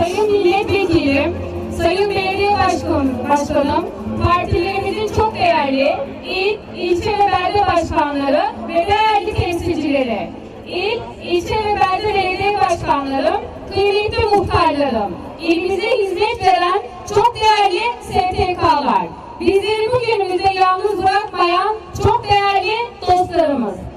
Sayın Milletvekilim, Sayın Belediye Başkanım, Başkanım, partilerimizin çok değerli il, ilçe ve belde başkanları ve değerli temsilcileri, il, ilçe ve belde belediye başkanlarım, kıymetli muhtarlarım, ilimize hizmet veren çok değerli STK'lar, bizleri bugünümüzde yalnız bırakmayan çok değerli dostlarımız.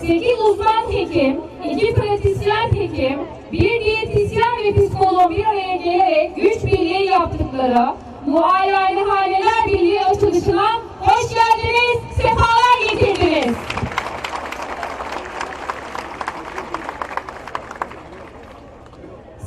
8 uzman hekim, 2 pratisyen hekim, bir diyetisyen ve psikolog bir araya gelerek güç birliği yaptıkları Muayenehaneler Birliği açılışına hoş geldiniz, sefalar getirdiniz.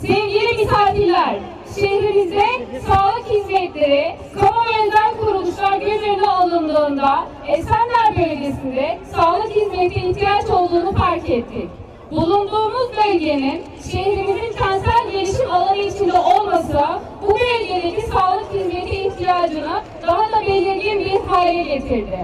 Sevgili misafirler, şehrimizde sağlık hizmetleri, kamu özel kuruluşlar göz önüne alındığında Esenler bölgesinde sağlık hizmeti ihtiyaç olduğunu fark ettik. Bulunduğumuz bölgenin şehrimizin kentsel gelişim alanı içinde olması bu bölgedeki sağlık hizmeti ihtiyacını daha da belirgin bir hale getirdi.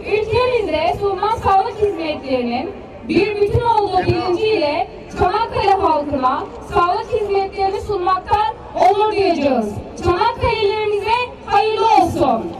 Ülkemizde sunulan sağlık hizmetlerinin bir bütün olduğu bilinciyle Çanakkale halkına sağlık hizmetlerini sunmaktan onur duyacağız. Çanakkale'lerimize hayırlı olsun.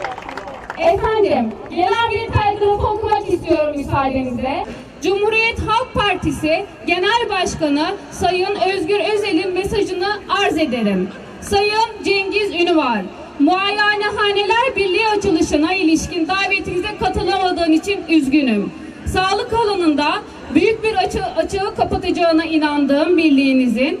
Efendim, genel bir telgrafı okumak istiyorum müsaadenizle. Cumhuriyet Halk Partisi Genel Başkanı Sayın Özgür Özel'in mesajını arz ederim. Sayın Cengiz Ünüvar, Muayenehaneler Birliği açılışına ilişkin davetinize katılamadığım için üzgünüm. Sağlık alanında büyük bir açı, açığı kapatacağına inandığım birliğinizin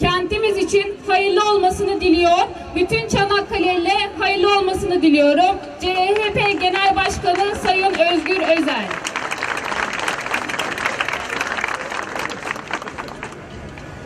kentimiz için hayırlı olmasını diliyor. Bütün Çanakkale'yle hayırlı olmasını diliyorum. CHP Genel Başkanı Sayın Özgür Özel.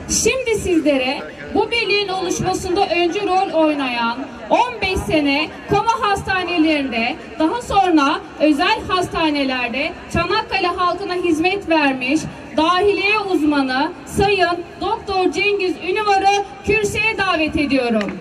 Şimdi sizlere bu birliğin oluşmasında öncü rol oynayan 15 sene kamu hastanelerinde daha sonra özel hastanelerde Çanakkale halkına hizmet vermiş dahiliye uzmanı Sayın Doktor Cengiz Ünüvar'ı kürsüye davet ediyorum.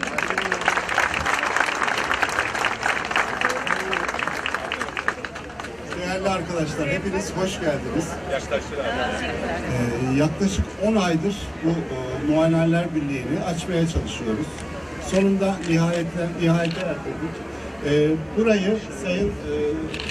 Değerli arkadaşlar, hepiniz hoş geldiniz. Ee, yaklaşık 10 aydır bu e, Muayeneler Birliği'ni açmaya çalışıyoruz. Sonunda nihayetle, nihayete erdirdik. Ee, burayı sayın e,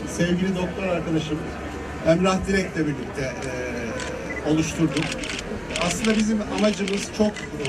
sevgili doktor arkadaşım Emrah Direk'le birlikte e, oluşturduk. Aslında bizim amacımız çok e,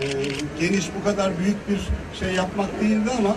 geniş, bu kadar büyük bir şey yapmak değildi ama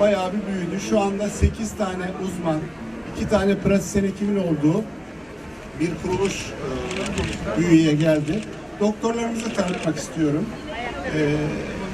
bayağı bir büyüdü. Şu anda 8 tane uzman, 2 tane pratisyen hekimin olduğu bir kuruluş e, geldi. Doktorlarımızı tanıtmak istiyorum.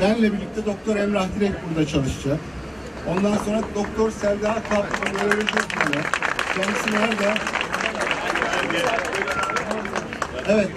Benle birlikte Doktor Emrah Direk burada çalışacak. Ondan sonra Doktor Selda nöroloji uzmanı. Kendisi nerede? Evet.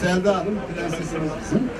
Selda Hanım, prensesimiz bizim.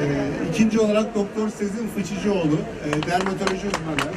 Ee, ikinci olarak Doktor Sezin Fıçıcıoğlu, e, dermatoloji uzmanı.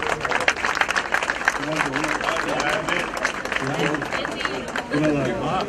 Nerede o? Buralarda.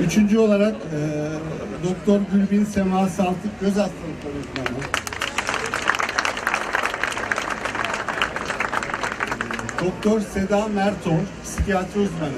Üçüncü olarak e, Doktor Gülbin Sema Saltık göz hastalıkları uzmanı. Doktor Seda Mertol, psikiyatri uzmanı.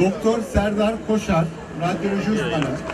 Doktor Serdar Koşar, radyoloji uzmanı.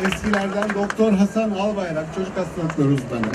Eskilerden Doktor Hasan Albayrak, çocuk hastalıkları uzmanı.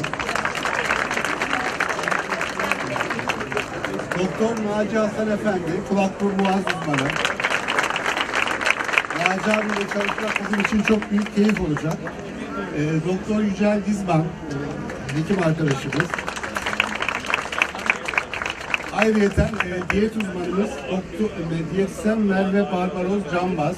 Doktor Naci Hasan Efendi, kulak burun boğaz uzmanı. Naci abiyle çalışmak bizim için çok büyük keyif olacak. Ee, Doktor Yücel Dizman, e, hekim arkadaşımız. Ayrıca e, diyet uzmanımız doktor, e, diyetisyen Merve Barbaroz Canbaz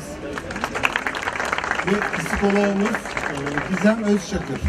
ve psikologumuz e, Gizem Özçakır.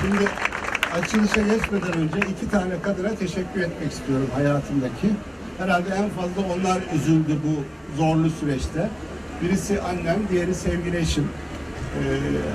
Şimdi açılışa geçmeden önce iki tane kadına teşekkür etmek istiyorum hayatımdaki. Herhalde en fazla onlar üzüldü bu zorlu süreçte. Birisi annem, diğeri sevgili eşim. E,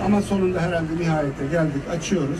ama sonunda herhalde nihayete geldik, açıyoruz.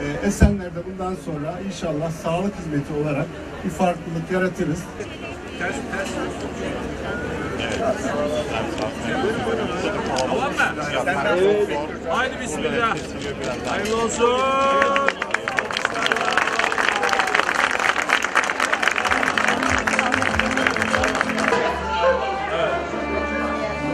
Ee, Esenler'de bundan sonra inşallah sağlık hizmeti olarak bir farklılık yaratırız. Haydi bismillah. Hayırlı olsun.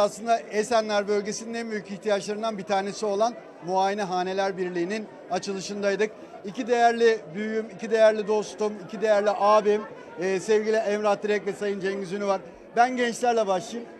Aslında Esenler bölgesinin en büyük ihtiyaçlarından bir tanesi olan Muayenehaneler Birliği'nin açılışındaydık. İki değerli büyüğüm, iki değerli dostum, iki değerli abim, e, sevgili Emrah Direk ve Sayın Cengiz Ünü var. Ben gençlerle başlayayım.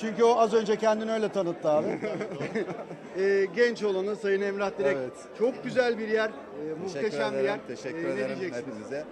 Çünkü o az önce kendini öyle tanıttı abi. e, genç olanı Sayın Emrah Direk. Evet. Çok güzel bir yer, e, muhteşem bir yer. ederim. Teşekkür E, ne ederim hepinize.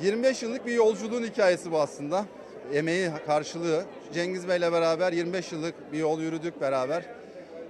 25 yıllık bir yolculuğun hikayesi bu aslında. Emeği karşılığı. Cengiz Bey'le beraber 25 yıllık bir yol yürüdük beraber.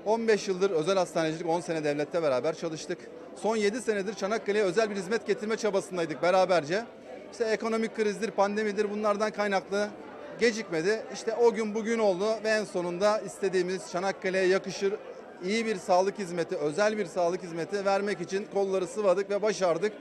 15 yıldır özel hastanecilik, 10 sene devlette beraber çalıştık. Son 7 senedir Çanakkale'ye özel bir hizmet getirme çabasındaydık beraberce. İşte ekonomik krizdir, pandemidir bunlardan kaynaklı gecikmedi. İşte o gün bugün oldu ve en sonunda istediğimiz Çanakkale'ye yakışır iyi bir sağlık hizmeti, özel bir sağlık hizmeti vermek için kolları sıvadık ve başardık.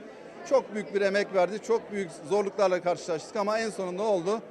Çok büyük bir emek verdi, çok büyük zorluklarla karşılaştık ama en sonunda oldu.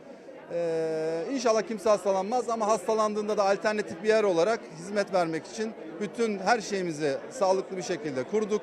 Ee, inşallah kimse hastalanmaz ama hastalandığında da alternatif bir yer olarak hizmet vermek için bütün her şeyimizi sağlıklı bir şekilde kurduk.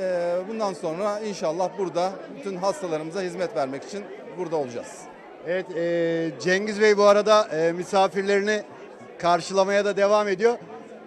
Ee, bundan sonra inşallah burada bütün hastalarımıza hizmet vermek için burada olacağız. Evet, e, Cengiz Bey bu arada e, misafirlerini karşılamaya da devam ediyor.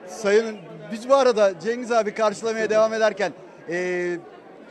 Sayın, biz bu arada Cengiz abi karşılamaya devam ederken e,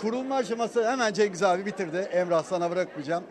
kurulma aşaması hemen Cengiz abi bitirdi. Emrah sana bırakmayacağım.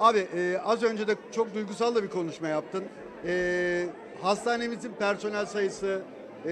Abi e, az önce de çok duygusal da bir konuşma yaptın. E, hastanemizin personel sayısı, e,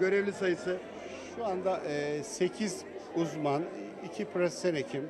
görevli sayısı Şu anda 8 uzman, 2 pratisyen hekim,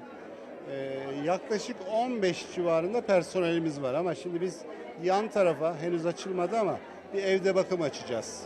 e, yaklaşık 15 civarında personelimiz var ama şimdi biz yan tarafa henüz açılmadı ama bir evde bakım açacağız.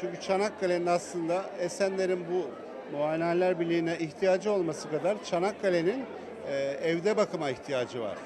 Çünkü Çanakkale'nin aslında Esenler'in bu Muayenehaneler Birliği'ne ihtiyacı olması kadar Çanakkale'nin e, evde bakıma ihtiyacı var.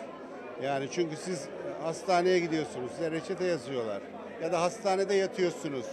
Yani çünkü siz hastaneye gidiyorsunuz, size reçete yazıyorlar ya da hastanede yatıyorsunuz,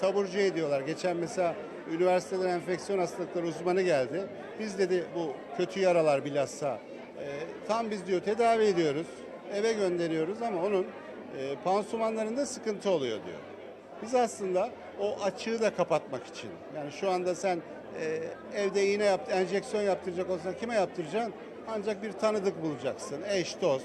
taburcu ediyorlar. Geçen mesela üniversiteden enfeksiyon hastalıkları uzmanı geldi. Biz dedi bu kötü yaralar bilhassa e, tam biz diyor tedavi ediyoruz, eve gönderiyoruz ama onun e, pansumanlarında sıkıntı oluyor diyor. Biz aslında o açığı da kapatmak için. Yani şu anda sen e, evde iğne yap, enjeksiyon yaptıracak olsan kime yaptıracaksın? Ancak bir tanıdık bulacaksın, eş, dost.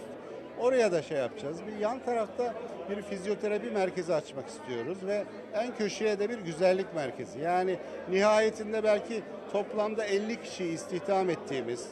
Oraya da şey yapacağız. Bir yan tarafta bir fizyoterapi merkezi açmak istiyoruz ve en köşeye de bir güzellik merkezi. Yani nihayetinde belki toplamda 50 kişi istihdam ettiğimiz,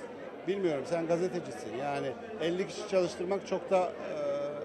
bilmiyorum sen gazetecisin yani 50 kişi çalıştırmak çok da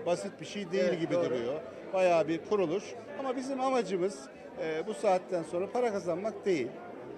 e, basit bir şey değil Evet, gibi doğru. duruyor. Bayağı bir kuruluş ama bizim amacımız e, bu saatten sonra para kazanmak değil,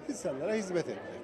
insanlara hizmet etmek.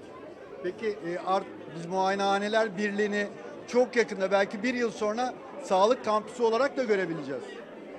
Peki e, art, biz Muayenehaneler Birliği'ni çok yakında belki bir yıl sonra sağlık kampüsü olarak da görebileceğiz.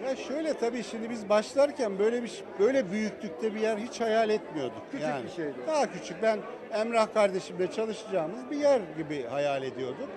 Ya şöyle tabii şimdi biz başlarken böyle bir böyle büyüklükte bir yer hiç hayal etmiyorduk. Küçük yani. bir şeydi. Daha küçük. Ben Emrah kardeşimle çalışacağımız bir yer gibi hayal ediyorduk.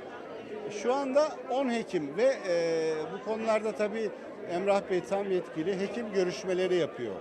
Şu anda 10 hekim ve e, bu konularda tabii Emrah Bey tam yetkili hekim görüşmeleri yapıyor.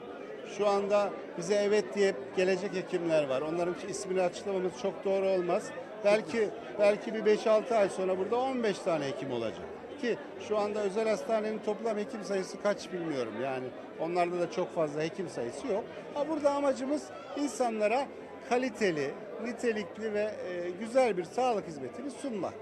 Şu anda bize evet diye gelecek hekimler var. Onların ismini açıklamamız çok doğru olmaz. Belki belki bir 5-6 ay sonra burada 15 tane hekim olacak. Ki şu anda özel hastanenin toplam hekim sayısı kaç bilmiyorum. Yani onlarda da çok fazla hekim sayısı yok. Ha burada amacımız insanlara kaliteli, nitelikli ve e, güzel bir sağlık hizmetini sunmak.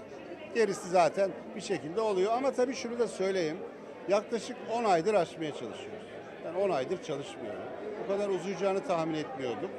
Gerisi zaten bir şekilde oluyor. Ama tabii şunu da söyleyeyim. Yaklaşık 10 aydır aşmaya çalışıyoruz. Ben 10 aydır çalışmıyorum. Bu kadar uzayacağını tahmin etmiyordum.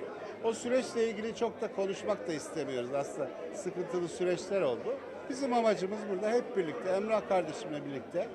O süreçle ilgili çok da konuşmak da istemiyoruz. Aslında sıkıntılı süreçler oldu. Bizim amacımız burada hep birlikte, Emrah kardeşimle birlikte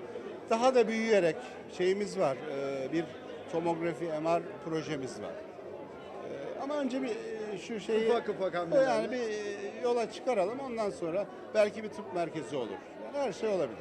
daha da büyüyerek şeyimiz var. e, Bir tomografi MR projemiz var. E, Ama önce bir e, şu şeyi Ufak ufak yani bir yola çıkaralım. Ondan sonra belki bir tıp merkezi olur. Yani her şey olabilir.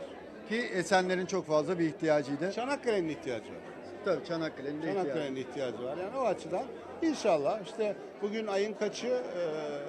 Ki Esenler'in çok fazla bir ihtiyacıydı. Çanakkale'nin ihtiyacı var. Tabii Çanakkale'nin ihtiyacı. Çanakkale'nin ihtiyacı var. Yani o açıdan inşallah işte bugün ayın kaçı?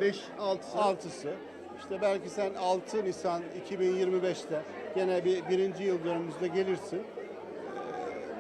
5 6 Altısı. İşte belki sen 6 Nisan 2025'te gene bir birinci yıl dönümümüzde gelirsin.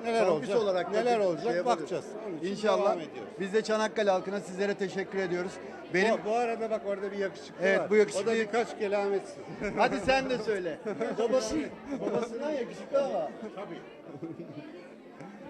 Ee, neler kampüs olacak? olarak da neler bir olacak şey bakacağız. Onun için İnşallah. devam ediyoruz. Biz de Çanakkale halkına sizlere teşekkür ediyoruz. Benim Bu, bu arada bak orada bir yakışıklı Evet, var. bu yakışıklı- O da birkaç kelametsin. Hadi sen de söyle. Babası, babasından yakışıklı ama. Tabii.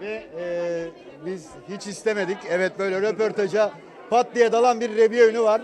Ve e, biz hiç istemedik. Evet böyle röportaja pat diye dalan bir Rebiye ünü var.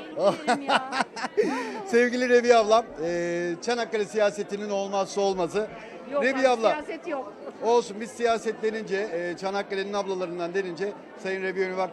Sevgili Rebiye ablam, e, Çanakkale siyasetinin olmazsa olmazı. Yok abi, abla, siyaset yok. olsun biz siyaset denince, e, Çanakkale'nin ablalarından denince Sayın Rebiye ünü var.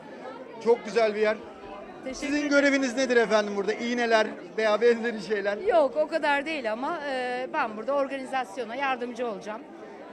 Çok güzel bir yer. Teşekkür Sizin ederim. göreviniz nedir efendim burada? İğneler veya benzeri şeyler. Yok o kadar değil ama e, ben burada organizasyona yardımcı olacağım.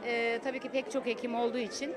E, tabii ki pek çok hekim olduğu için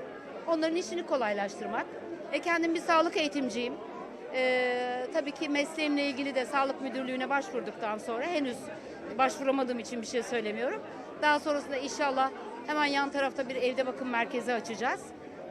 onların işini kolaylaştırmak. E, kendim bir sağlık eğitimciyim. E, tabii ki mesleğimle ilgili de sağlık müdürlüğüne başvurduktan sonra henüz başvuramadığım için bir şey söylemiyorum. Daha sonrasında inşallah hemen yan tarafta bir evde bakım merkezi açacağız.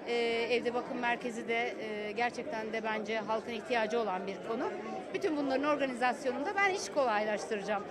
E, evde bakım merkezi de e, gerçekten de bence halkın ihtiyacı olan bir konu. Bütün bunların organizasyonunda ben iş kolaylaştıracağım.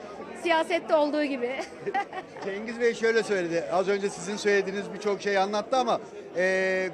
Siyasette olduğu gibi. Cengiz Bey şöyle söyledi. Az önce sizin söylediğiniz birçok şey anlattı ama eee,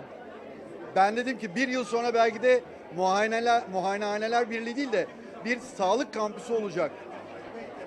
ben dedim ki bir yıl sonra belki de muayeneler, muayenehaneler birliği değil de bir sağlık kampüsü olacak.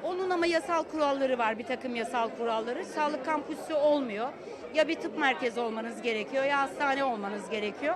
Onun ama yasal kuralları var, bir takım yasal kuralları. Sağlık kampüsü olmuyor. Ya bir tıp merkezi olmanız gerekiyor ya hastane olmanız gerekiyor.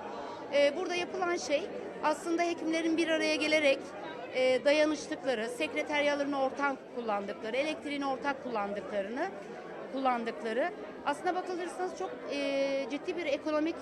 Ee, burada yapılan şey aslında hekimlerin bir araya gelerek e, dayanıştıkları, sekreteryalarını ortak kullandıkları, elektriğini ortak kullandıklarını kullandıkları. Aslına bakılırsanız çok e, ciddi bir ekonomik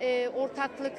e, ortaklık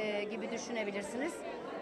e, gibi düşünebilirsiniz.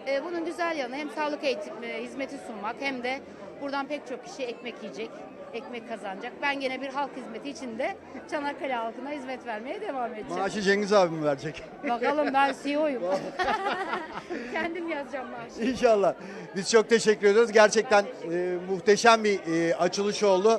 E, bunun güzel yanı hem sağlık eğitim e, hizmeti sunmak hem de buradan pek çok kişi ekmek yiyecek, ekmek kazanacak. Ben gene bir halk hizmeti içinde Çanakkale halkına hizmet vermeye devam edeceğim. Maaşı Cengiz abi mi verecek? Bakalım ben CEO'yum. Kendim yazacağım maaşı. İnşallah. Biz çok teşekkür ediyoruz. Gerçekten e, muhteşem bir e, açılış oldu.